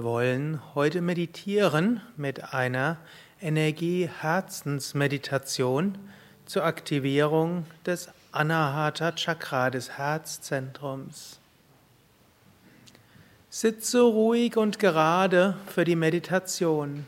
Wir wollen heute meditieren mit einer Energie-Herzensmeditation zur Aktivierung des Anahata Chakra, des Herzzentrums. Sitze ruhig und gerade für die Meditation.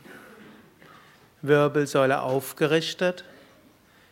Wirbelsäule aufgerichtet,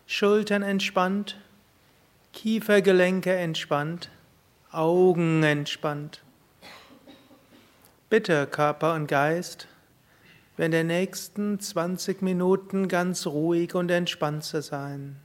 Schultern entspannt, Kiefergelenke entspannt, Augen entspannt. Bitte Körper und Geist, während der nächsten 20 Minuten ganz ruhig und entspannt zu sein.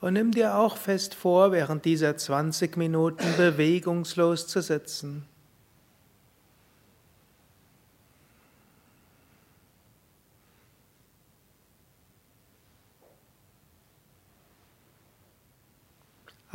Und nimm dir auch fest vor, während dieser 20 Minuten bewegungslos zu sitzen.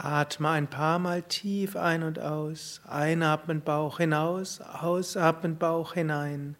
Atme ein paar Mal tief ein und aus. Einatmen Bauch hinaus, ausatmen Bauch hinein.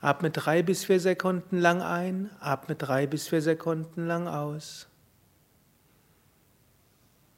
Atme drei bis vier Sekunden lang ein, atme drei bis vier Sekunden lang aus.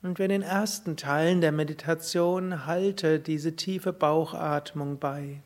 Und wenn in den ersten Teilen der Meditation halte diese tiefe Bauchatmung bei.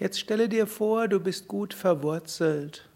Jetzt stelle dir vor, du bist gut verwurzelt.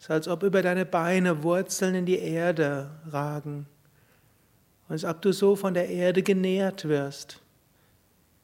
Es ist, als ob über deine Beine Wurzeln in die Erde ragen. Und als ob du so von der Erde genährt wirst.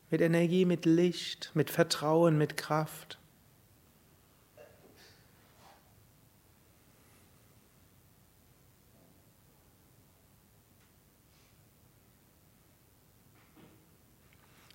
Mit Energie, mit Licht, mit Vertrauen, mit Kraft.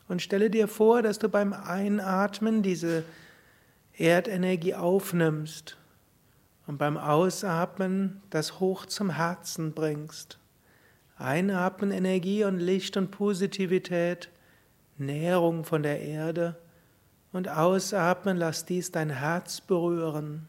Und stelle dir vor, dass du beim Einatmen diese Erdenergie aufnimmst und beim Ausatmen das hoch zum Herzen bringst. Einatmen Energie und Licht und Positivität, Nährung von der Erde und ausatmen lass dies dein Herz berühren.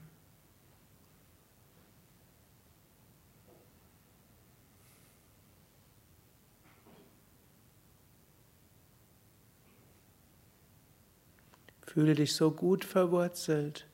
Fühle dich so gut verwurzelt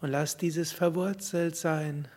und lass dieses Verwurzeltsein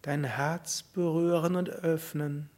dein Herz berühren und öffnen.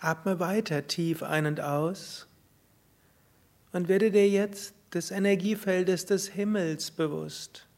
Atme weiter tief ein und aus und werde dir jetzt des Energiefeldes des Himmels bewusst.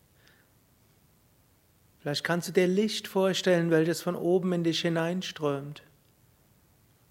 Vielleicht kannst du dir Licht vorstellen, welches von oben in dich hineinströmt.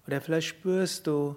Oder vielleicht spürst du,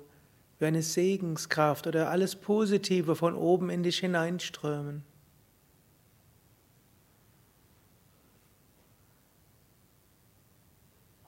wie eine Segenskraft oder alles Positive von oben in dich hineinströmen.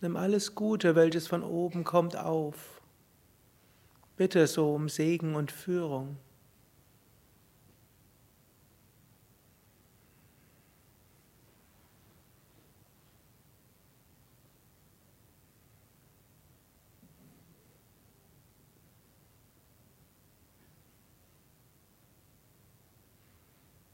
Nimm alles Gute, welches von oben kommt, auf. Bitte so um Segen und Führung.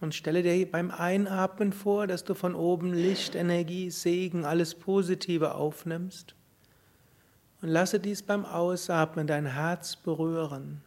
Und stelle dir beim Einatmen vor, dass du von oben Licht, Energie, Segen, alles Positive aufnimmst. Und lasse dies beim Ausatmen dein Herz berühren.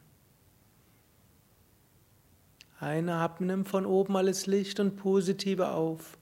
Einatmen, nimm von oben alles Licht und Positive auf.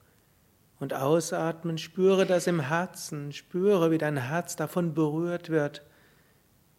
Und ausatmen, spüre das im Herzen, spüre, wie dein Herz davon berührt wird,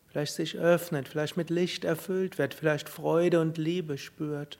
vielleicht sich öffnet, vielleicht mit Licht erfüllt wird, vielleicht Freude und Liebe spürt.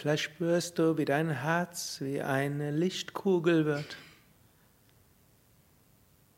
Vielleicht spürst du, wie dein Herz wie eine Lichtkugel wird.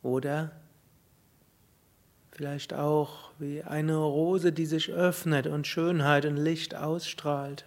Oder vielleicht auch wie eine Rose, die sich öffnet und Schönheit und Licht ausstrahlt.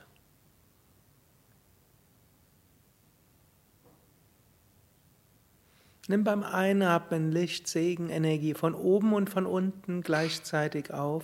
Nimm beim Einatmen Licht, Segen, Energie von oben und von unten gleichzeitig auf.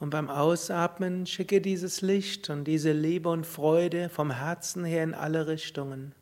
Und beim Ausatmen schicke dieses Licht und diese Liebe und Freude vom Herzen her in alle Richtungen.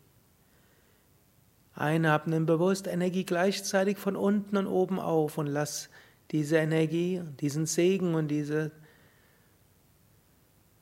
Einatmen bewusst Energie gleichzeitig von unten und oben auf und lass diese Energie, diesen Segen und diese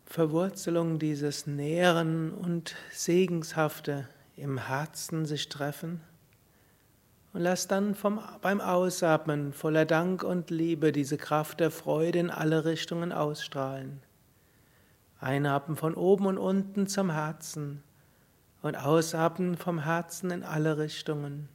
Verwurzelung, dieses Nähren und Segenshafte im Herzen sich treffen und lass dann vom, beim Ausatmen voller Dank und Liebe diese Kraft der Freude in alle Richtungen ausstrahlen. Einatmen von oben und unten zum Herzen und ausatmen vom Herzen in alle Richtungen.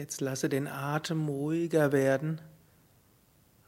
Jetzt lasse den Atem ruhiger werden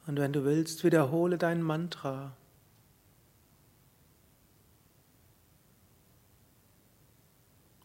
und wenn du willst, wiederhole dein Mantra.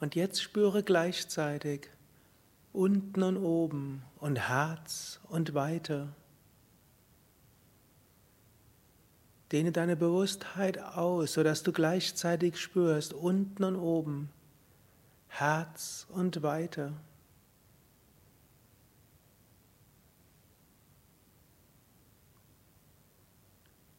Und jetzt spüre gleichzeitig unten und oben und Herz und Weite. Dehne deine Bewusstheit aus, sodass du gleichzeitig spürst unten und oben Herz und Weite.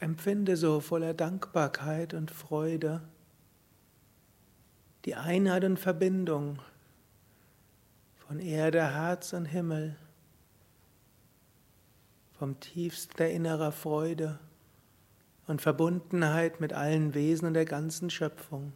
Empfinde so voller Dankbarkeit und Freude die Einheit und Verbindung von Erde, Herz und Himmel, vom tiefsten innerer Freude und Verbundenheit mit allen Wesen der ganzen Schöpfung.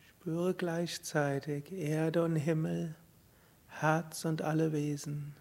Spüre gleichzeitig Erde und Himmel, Herz und alle Wesen.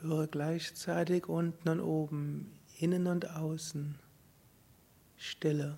Spüre gleichzeitig unten und oben, innen und außen, Stille.